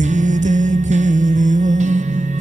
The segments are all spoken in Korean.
그대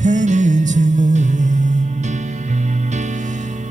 그리워하는지 몰라.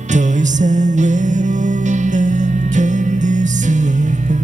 더 이상 외로움 난 견딜 수 없고.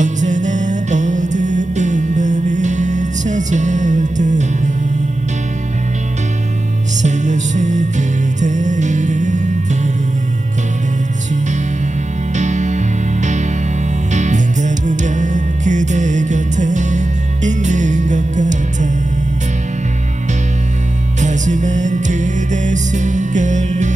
언제나 어두운 밤이 찾아올 때면 살며시 그대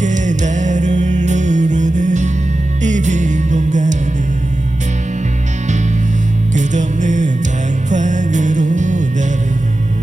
무겁게 나를 누르는 이 빈 공간에 끝없는 방황으로 나를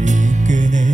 이끄네.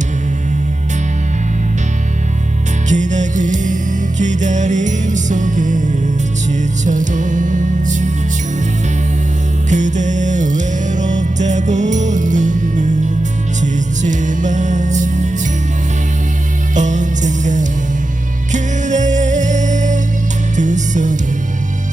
기나긴 기다림 속에 지쳐도 그대 외롭다고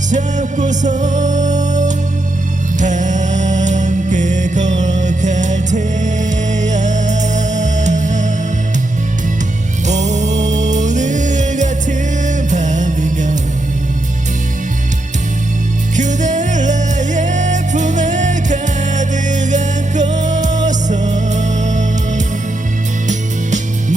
잡고서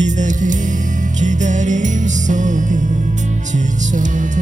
기나긴 기다림 속에 지쳐도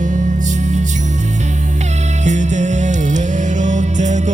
그대 외롭다고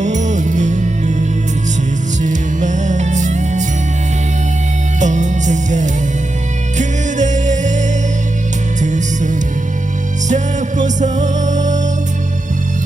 눈물 짓지만 언젠가 그대의 두 손을 잡고서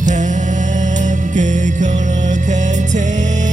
함께 걸어갈 테야